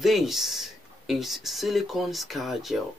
This is silicone scar gel,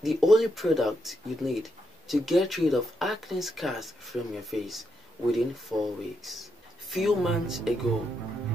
the only product you need to get rid of acne scars from your face within 4 weeks. Few months ago,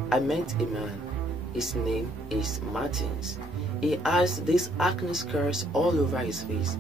I met a man. His name is Martins. He has these acne scars all over his face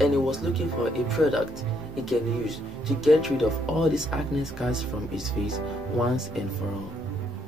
and he was looking for a product he can use to get rid of all these acne scars from his face once and for all.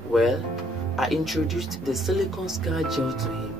Well, I introduced the silicone scar gel to him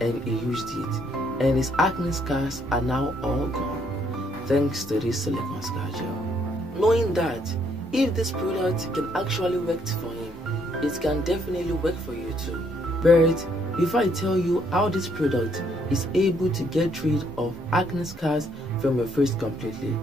and he used it and his acne scars are now all gone thanks to this silicone scar gel. Knowing that if this product can actually work for him, it can definitely work for you too. But before I tell you how this product is able to get rid of acne scars from your face completely,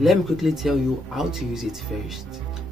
let me quickly tell you how to use it first.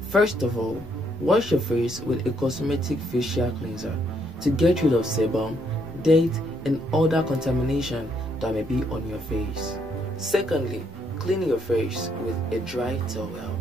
First of all, wash your face with a cosmetic facial cleanser to get rid of sebum, dirt and other contamination that may be on your face. Secondly, clean your face with a dry towel.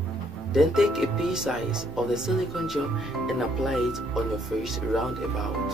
Then take a pea size of the silicone gel and apply it on your face round about,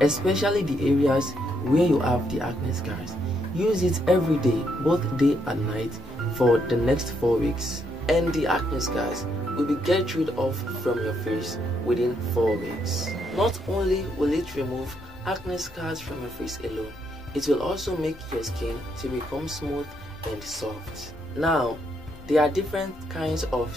especially the areas where you have the acne scars. Use it every day, both day and night, for the next 4 weeks. And the acne scars will be get rid of from your face within 4 weeks. Not only will it remove acne scars from your face alone, it will also make your skin to become smooth and soft. Now, there are different kinds of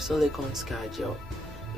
silicone scar gel.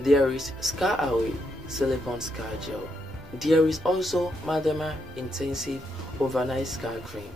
There is Scar Away silicone scar gel. There is also Mederma Intensive Overnight Scar Cream.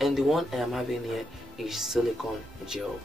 And the one I am having here is silicone gel.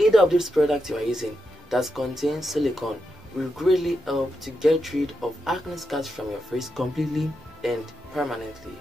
Either of these products you are using that contains silicone will greatly help to get rid of acne scars from your face completely and permanently.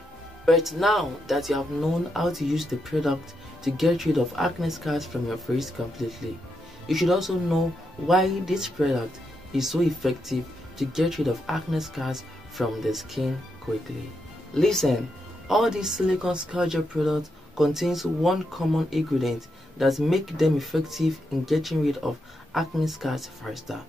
But now that you have known how to use the product to get rid of acne scars from your face completely, you should also know why this product is so effective to get rid of acne scars from the skin quickly. Listen, all these silicone scar products contains one common ingredient that make them effective in getting rid of acne scars faster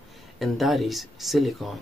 and that is silicone.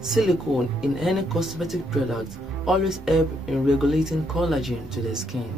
Silicone in any cosmetic product always help in regulating collagen to the skin.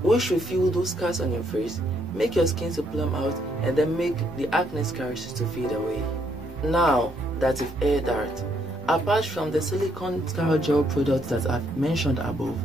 Which will fill those scars on your face, make your skin to plump out and then make the acne scars to fade away. Now that you've heard apart from the silicone scar gel products that I've mentioned above,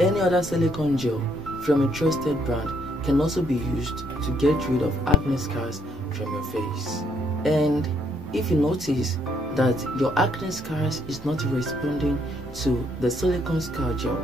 any other silicone gel from a trusted brand can also be used to get rid of acne scars from your face. And if you notice that your acne scars is not responding to the silicone scar gel,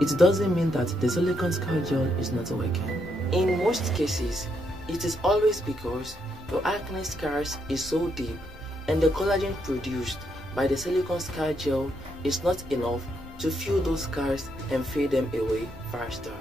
it doesn't mean that the silicone scar gel is not working. In most cases, it is always because your acne scars is so deep and the collagen produced by the silicone scar gel is not enough to fill those scars and fade them away faster.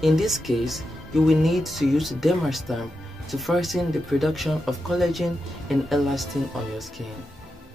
In this case, you will need to use Dermastamp to fasten the production of collagen and elastin on your skin.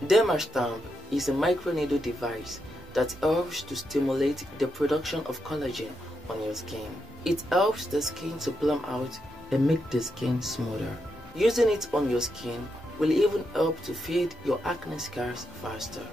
Dermastamp is a microneedle device that helps to stimulate the production of collagen on your skin. It helps the skin to plump out and make the skin smoother. Using it on your skin will even help to fade your acne scars faster.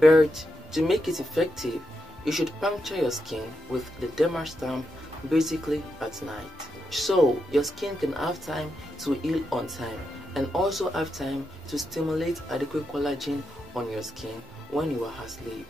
But to make it effective, you should puncture your skin with the Dermastamp basically at night. So your skin can have time to heal on time and also have time to stimulate adequate collagen on your skin when you are asleep.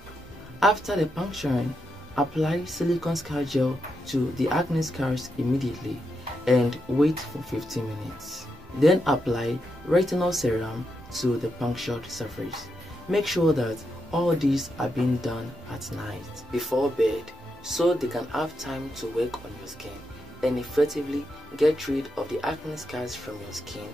After the puncturing, apply silicone scar gel to the acne scars immediately and wait for 15 minutes. Then apply retinol serum to the punctured surface. Make sure that all these are being done at night before bed so they can have time to work on your skin and effectively get rid of the acne scars from your skin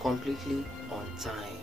completely on time.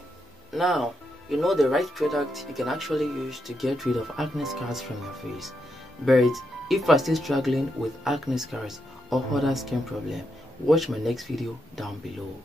Now, you know the right product you can actually use to get rid of acne scars from your face. But if you are still struggling with acne scars or other skin problem, watch my next video down below.